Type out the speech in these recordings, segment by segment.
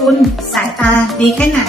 คุณสายตาดีแค่ไหน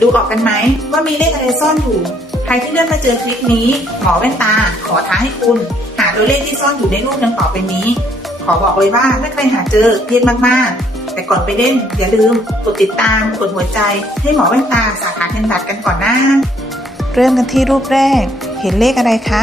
ดูออกกันไหมว่ามีเลขอะไรซ่อนอยู่ ใครที่เลื่อนมาเจอคลิปนี้ หมอแว่นตา ขอท้าให้คุณ หาตัวเลขที่ซ่อนอยู่ในรูปดังต่อไปนี้ ขอบอกเลยว่าถ้าใครหาเจอเรียนมากๆ แต่ก่อนไปเล่น อย่าลืมกดติดตามกดหัวใจ ให้หมอแว่นตาสาขาเทนดัดกันก่อนนะเริ่มกันที่รูปแรก เห็นเลขอะไรคะ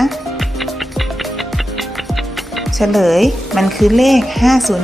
เฉลยมันคือเลข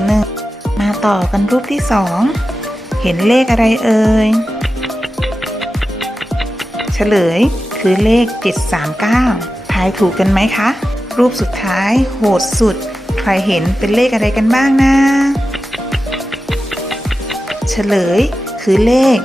501 มาต่อกันรูปที่ 2 เห็นเลขอะไรเอ่ย เฉลยคือเลข 739 ทายถูกกันไหมคะ รูปสุดท้ายโหดสุด ใครเห็นเป็นเลขอะไรกันบ้างนะ เฉลยคือเลข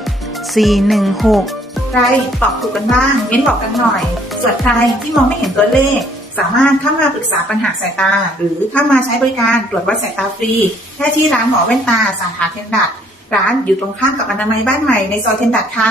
416 ใครตอบถูกกันบ้างเม้นบอกกันหน่อย ส่วนใครที่มองไม่เห็นตัวเลขสามารถเข้ามาปรึกษาปัญหาสายตา หรือเข้ามาใช้บริการตรวจวัดสายตาฟรีแค่ที่ร้านหมอแว่นตาสาขาเทนดัด ร้านอยู่ตรงข้ามกับอนามัยบ้านใหม่ในซอยเทนดัตค่ะ